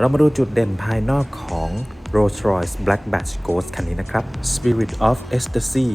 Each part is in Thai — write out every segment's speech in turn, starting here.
เรามาดูจุดเด่นภายนอกของ Rolls-Royce Black Badge Ghost คันนี้นะครับ Spirit of Ecstasy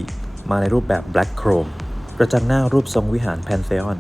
มาในรูปแบบ Black Chrome กระจังหน้ารูปทรงวิหาร Pantheon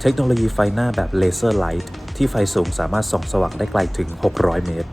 เทคโนโลยีไฟหน้าแบบ Laser Light ที่ไฟสูงสามารถส่องสว่างได้ไกลถึง 600 เมตร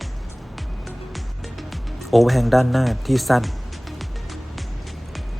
โอเวอร์แฮงด้านหน้าที่สั้น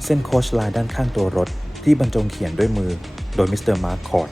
เส้นโคชไลน์ด้านข้างตัวรถ ที่บรรจงเขียนด้วยมือโดยมิสเตอร์มาร์คคอร์ด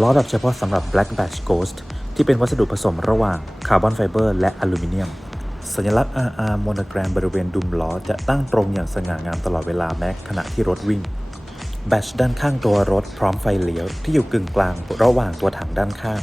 ล้อแบบเฉพาะสำหรับ Black Badge Ghost ที่เป็นวัสดุผสมระหว่างคาร์บอนไฟเบอร์และอลูมิเนียม สัญลักษณ์ RR โมโนแกรมบริเวณดุมล้อจะตั้งตรงอย่างสง่างามตลอดเวลาแม้ขณะที่รถวิ่ง แบตชด้านข้างตัวรถพร้อมไฟเลี้ยวที่อยู่กึ่งกลางระหว่างตัวถังด้านข้าง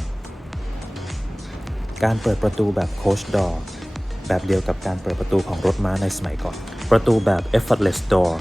การเปิดประตูแบบโคชดอร์แบบเดียวกับการเปิดประตูของรถม้าในสมัยก่อน ประตูแบบ effortless door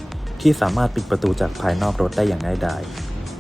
ที่สามารถปิดประตูจากภายนอกรถได้อย่างง่ายดาย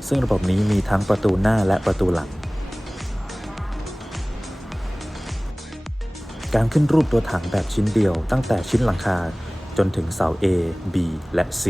ซึ่งระบบนี้มีทั้งประตูหน้าและประตูหลัง การขึ้นรูปตัวถังแบบชิ้นเดียว ตั้งแต่ชิ้นหลังคาจนถึงเสา A B และ C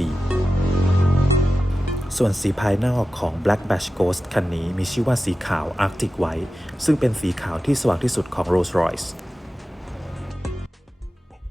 ส่วนสีภายนอกของ Black Badge Ghost คันนี้มีชื่อว่าสีขาว Arctic White ซึ่งเป็นสีขาวที่สว่างที่สุดของ Rolls-Royce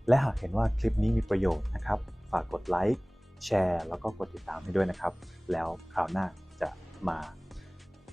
และหากเห็นว่าคลิปนี้มีประโยชน์นะครับ ฝากกดไลค์แชร์แล้วก็กดติดตามให้ด้วยนะครับ แล้วคราวหน้าจะมา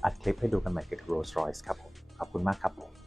อัดคลิปให้ดูกันใหม่เกี่ยวกับ Rolls-Royce ครับผม ขอบคุณมากครับครั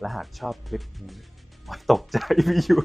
และหากชอบคลิปนี้ ตกใจพี่อยู่